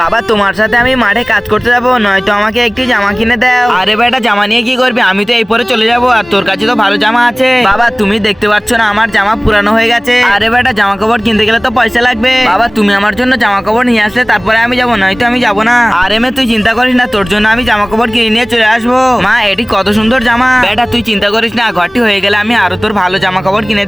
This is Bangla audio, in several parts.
বাবা তোমার সাথে আমি মাঠে কাজ করতে যাব নয়তো আমাকে একটি জামা কিনে দাও। আরে বেটা জামা নিয়ে কি করবে? আমি তো এই পরে চলে যাব আর তোর কাছে তো ভালো জামা আছে। বাবা তুমি দেখতে পাচ্ছ না আমার জামা পুরানো হয়ে গেছে। আরে বেটা জামা কাপড় কিনতে গেলে তো পয়সা লাগবে। বাবা তুমি আমার জন্য জামা কাপড় নিয়ে আসলে তারপরে আমি যাব নয়তো আমি যাব না। আরে মে তুই চিন্তা করিস না তোর জন্য আমি জামা কাপড় কিনে নিয়ে চলে আসব। মা এটি কত সুন্দর জামা। বেটা তুই চিন্তা করিস না ঘরটি হয়ে গেলে আমি আরও তোর ভালো জামা কাপড় কিনে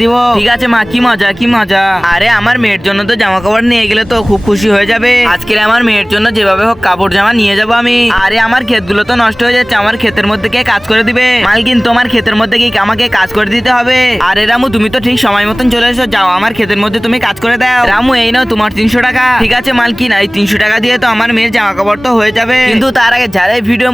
দিব। ঠিক আছে মা কি মজা কি মজা। আরে আমার মেয়ের জন্য তো জামা কাপড় নিয়ে গেলে তো খুব খুশি হয়ে যাবে। আজকে আমার মেয়ের জন্য যেভাবে হোক কাপড় জামা নিয়ে যাব আমি। আরে, আমার ক্ষেতগুলো তো নষ্ট হয়ে যাচ্ছে। আমার ক্ষেতের মধ্যে কে কাজ করে দিবে? মালকিন, তোমার ক্ষেতের মধ্যে কি আমাকে কাজ করে দিতে হবে? আরে, রামু, তুমি তো ঠিক সময় মতন চলে এসো। যাও, আমার ক্ষেতের মধ্যে তুমি কাজ করে দাও। রামু, এই নাও তোমার তিনশো টাকা। ঠিক আছে, মালকিন, এই তিনশো টাকা দিয়ে তো আমার মেয়ের জামা কাপড় তো হয়ে যাবে। কিন্তু তার আগে যারা এই ভিডিওর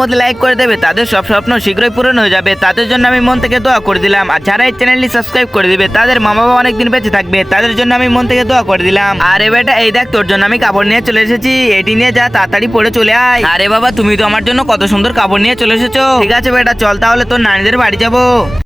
মধ্যে লাইক করে দেবে, তাদের সব স্বপ্ন শীঘ্রই পূরণ হয়ে যাবে। তাদের জন্য আমি মন থেকে দোয়া করে দিলাম। আর যারা এই চ্যানেলটি সাবস্ক্রাইব করে দিবে, তাদের মা বাবা অনেকদিন বেঁচে থাকবে। তাদের জন্য আমি মন থেকে দোয়া করে দিলাম। আরে বেটা, এই দেখ, তোর জন্য আমি কাপড় নিয়ে চলে এসেছি। এটি নিয়ে যা তাড়াতাড়ি পরে চলে আয়। আরে বাবা তুমি তো আমার জন্য কত সুন্দর কাপড় নিয়ে চলে এসেছ। ঠিক আছে বেটা চল তাহলে তোর নানীদের বাড়ি যাব।